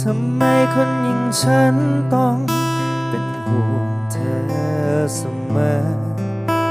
ทำไมคนอย่างฉันต้องเป็นห่วงเธอเสมอ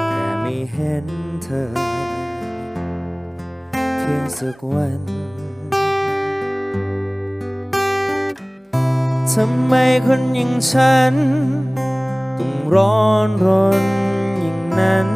แต่ไม่เห็นเธอ เพียงสักวันทำไมคนอย่างฉัน ต้องร้อนรนอย่างนั้น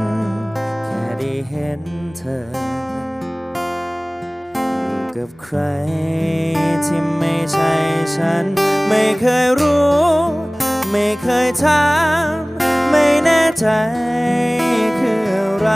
แค่ได้เห็นเธอ กับใครที่ไม่ใช่ฉัน ไม่เคยรู้ ไม่เคยถามไม่แน่ใจคืออะไร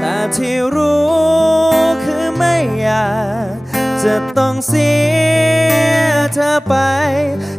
แต่ที่รู้คือไม่อยากจะต้องเสียเธอไป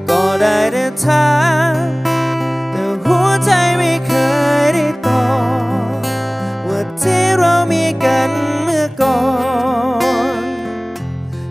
ก็ได้แต่ถาม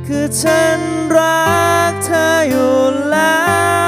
คือฉันรักเธออยู่แล้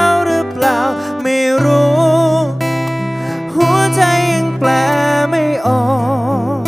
วหรือเปล่าไม่รู้ หัวใจยังแปลไม่ออก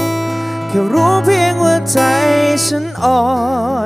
แค่รู้เพียงว่าใจฉันอ่อ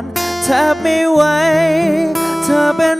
นแทบไม่ไหวเธอเป็น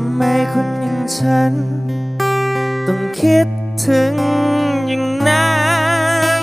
ำไมคนอย่างฉัน ต้องคิดถึงอย่างนั้น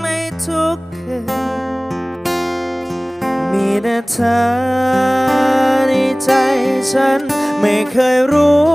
ไม่ทุกคืนมีแต่เธอในใจฉัน ไม่เคยรู้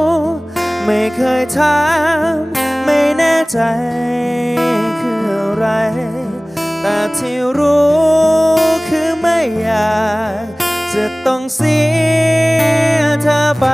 ไม่เคยถามไม่แน่ใจคืออะไร แต่ที่รู้คือไม่อยากจะต้องเสีย ไป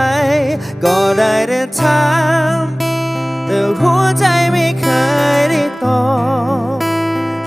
ก็ได้แต่ถามแต่หัวใจไม่เคยได้ตอบ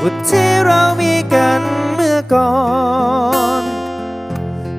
ว่าที่เรามีกันเมื่อก่อน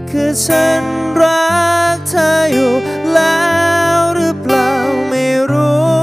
คือฉันรักเธออยู่แล้วหรือเปล่าไม่รู้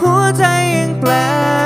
หัวใจยังแปล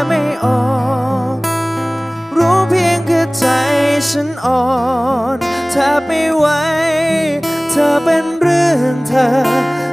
ไม่ออก รู้เพียงแค่ใจฉันอ่อนแทบไม่ไหว เธอเป็นเรื่องเธอ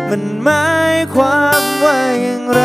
มันหมายความว่าอย่างไร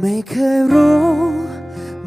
ไม่เคยรู้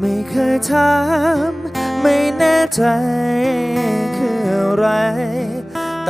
ไม่เคยถาม ไม่แน่ใจคืออะไร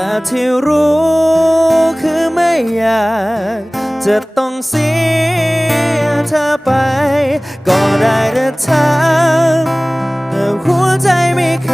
แต่ที่รู้คือไม่อยากจะต้องเสียเธอไป ก็ได้แต่ถามแต่หัวใจไม่เค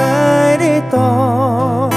ยได้ตอบ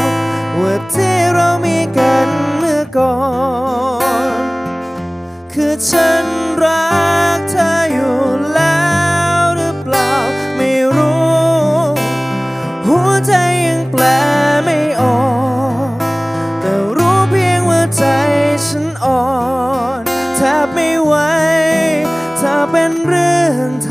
ว่าที่เรามีกันเมื่อก่อน คือฉัน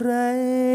ไร